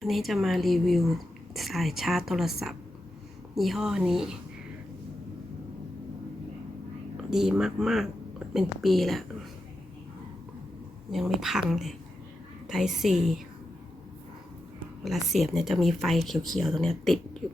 อันนี้จะมารีวิวสายชาร์จโทรศัพท์ ยี่ห้อนี้ ดีมาก ๆ เป็นปีแล้ว ยังไม่พังเลยไทซีเวลาเสียบเนี่ยจะมีไฟเขียวๆ ตรงนี้ติดอยู่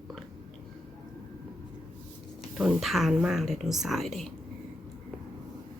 ทนทานมากเลยดูสายดิ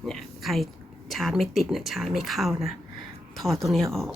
เนี่ย ใครชาร์จไม่ติดเนี่ยชาร์จไม่เข้านะ ถอดตรงนี้ออก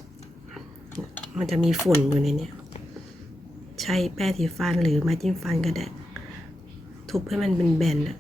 มันจะมีฝุ่นอยู่ในเนี้ยใช้แป้งสีฟันหรือไม้จิ้มฟันก็ได้ ทุบให้มันเป็นแบนๆอะ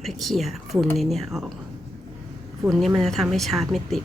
แล้วเขี่ยฝุ่นในเนี้ยออก ฝุ่นเนี่ยมันจะทำให้ชาร์จไม่ติด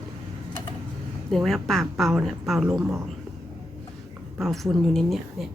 หรือว่าปากเป่าเนี่ยเป่าลมออก เป่าฝุ่นอยู่ในเนี้ยเนี่ย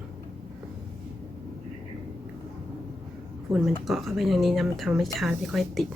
ฝุ่นมันเกาะเข้าไปในนี้นะมันทำให้ชาร์จไม่ค่อยติด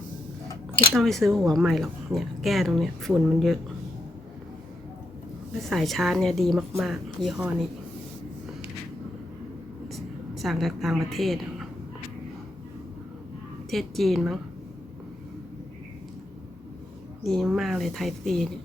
ไม่ต้องไปซื้อหัวใหม่หรอกเนี่ย แก้ตรงเนี้ยฝุ่นมันเยอะ สายชาร์จเนี่ยดีมาก ๆ ยี่ห้อนี้ สั่งจากต่างประเทศประเทศจีนมั้ง ดีมากเลยไทยซีเนี่ย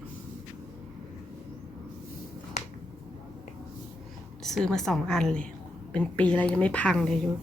ซื้อมาสองอันเลย เป็นปีแล้วยังไม่พังเลยอยู่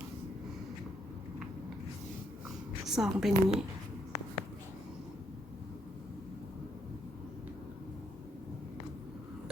ซองเป็นนี้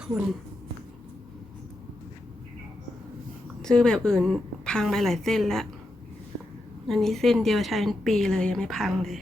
ทน ซื้อแบบอื่นพังไปหลายเส้นแล้ว อันนี้เส้นเดียวใช้เป็นปีเลยยังไม่พังเลย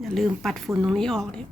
อย่าลืมปัดฝุ่นตรงนี้ออกเนี่ย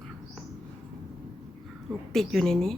ติดอยู่ในนี้